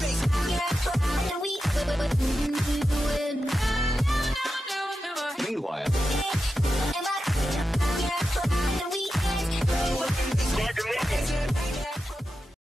bass.